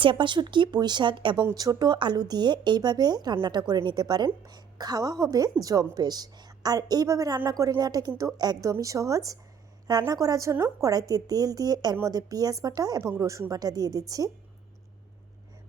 চেপা শুটকি পুঁই শাক এবং ছোট আলু দিয়ে এইভাবে রান্নাটা করে নিতে পারেন। খাওয়া হবে জম্পেশ। আর এইভাবে রান্না করে নেওয়াটা কিন্তু একদমই সহজ। রান্না করার জন্য কড়াইতে তেল দিয়ে এর মধ্যে পেঁয়াজ বাটা এবং রসুন বাটা দিয়ে দিচ্ছি।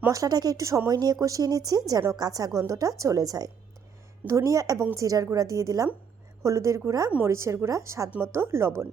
মশলাটাকে একটু সময় নিয়ে কষিয়ে নিচ্ছি যেন কাঁচা গন্ধটা চলে যায়। ধনিয়া এবং জিরার গুঁড়া দিয়ে দিলাম। হলুদের গুঁড়া, মরিচের গুঁড়া স্বাদমতো লবণ।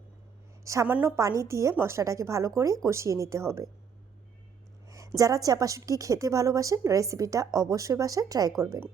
সামান্য পানি দিয়ে মশলাটাকে ভালো করে কষিয়ে নিতে হবে। যারা চাপা শুটকি খেতে ভালোবাসেন রেসিপিটা অবশ্যই বাসায় ট্রাই করবেন।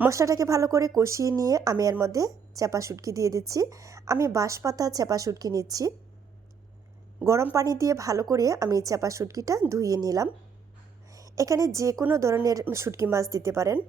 মশলাটাকে ভালো করে কষিয়ে নিয়ে আমি এর মধ্যে চাপা শুটকি দিয়ে দিচ্ছি। আমি বাঁশপাতা চাপা শুটকি নিচ্ছি। গরম পানি দিয়ে ভালো করে আমি চাপা শুটকিটা ধুইয়ে নিলাম। এখানে যে কোনো ধরনের শুটকি মাছ দিতে পারেন।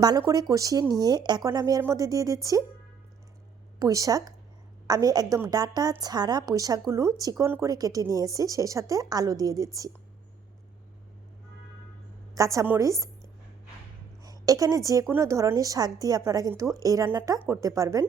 ভালো করে কষিয়ে নিয়ে এখন আমি এর মধ্যে দিয়ে দিচ্ছি পুঁই শাক আমি একদম ডাটা ছাড়া পুঁই শাকগুলো চিকন করে কেটে নিয়েছি, সেই সাথে আলু দিয়ে দিচ্ছি। কাঁচামরিচ। এখানে যে কোনো ধরনের শাক দিয়ে আপনারা কিন্তু এই রান্নাটা করতে পারবেন।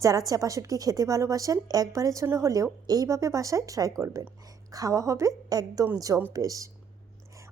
যারা চাপা শুটকি খেতে ভালোবাসেন, একবারের জন্য হলেও এইভাবে বাসায় ট্রাই করবেন। খাওয়া হবে একদম জম্পেশ।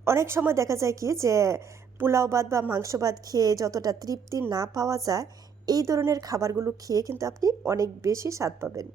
অনেক সময় দেখা যায় কি যে, পোলাও ভাত বা মাংস ভাত খেয়ে যতটা তৃপ্তি না পাওয়া যায় এই ধরনের খাবারগুলো খেয়ে কিন্তু আপনি অনেক বেশি স্বাদ পাবেন।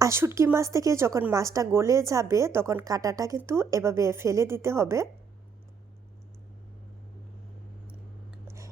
আর শুটকি মাছ থেকে যখন মাছটা গলে যাবে, তখন কাটাটা কিন্তু এভাবে ফেলে দিতে হবে।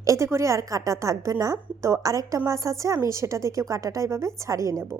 এতে করে আর কাটা থাকবে না। তো আরেকটা মাছ আছে, আমি সেটা থেকেও কাটাটা এভাবে ছাড়িয়ে নেব।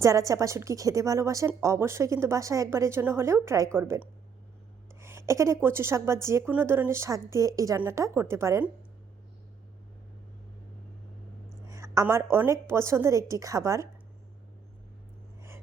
যারা চাপা শুটকি খেতে ভালোবাসেন, অবশ্যই কিন্তু বাসায় একবারের জন্য হলেও ট্রাই করবেন। এখানে কচু শাক বা যে কোনো ধরনের শাক দিয়ে এই রান্নাটা করতে পারেন। আমার অনেক পছন্দের একটি খাবার।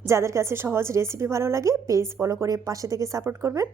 যাদের কাছে সহজ রেসিপি ভালো লাগে পেজ ফলো করে পাশে থেকে সাপোর্ট করবেন।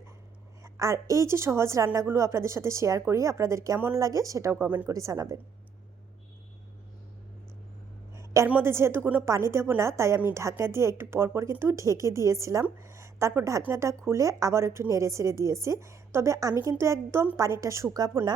আর এই যে সহজ রান্নাগুলো আপনাদের সাথে শেয়ার করি, আপনাদের কেমন লাগে সেটাও কমেন্ট করে জানাবেন। এর মধ্যে যেহেতু কোনো পানি দেবো না, তাই আমি ঢাকনা দিয়ে একটু পরপর কিন্তু ঢেকে দিয়েছিলাম। তারপর ঢাকনাটা খুলে আবার একটু নেড়ে ছেড়ে দিয়েছি। তবে আমি কিন্তু একদম পানিটা শুকাবো না।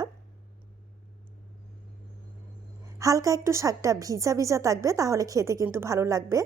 হালকা একটু শাকটা ভিজা ভিজা থাকবে, তাহলে খেতে কিন্তু ভালো লাগবে।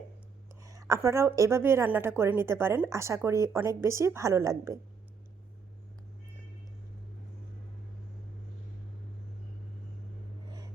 আপনারাও এভাবে রান্নাটা করে নিতে পারেন, আশা করি অনেক বেশি ভালো লাগবে।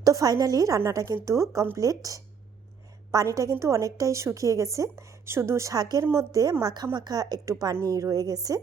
তো ফাইনালি রান্নাটা কিন্তু কমপ্লিট পানিটা কিন্তু অনেকটাই শুকিয়ে গেছে। শুধু শাকের মধ্যে মাখা মাখা একটু পানি রয়ে গেছে।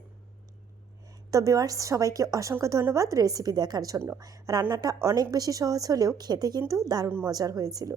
তো বেওয়ার্স সবাইকে অসংখ্য ধন্যবাদ রেসিপি দেখার জন্য। রান্নাটা অনেক বেশি সহজ হলেও খেতে কিন্তু দারুণ মজার হয়েছিল।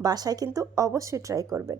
বাসায় কিন্তু অবশ্যই ট্রাই করবেন।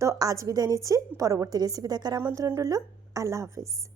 তো আজ বিদায় নিচ্ছি। পরবর্তী রেসিপি দেখার আমন্ত্রণ রইল। আল্লাহ হাফিজ।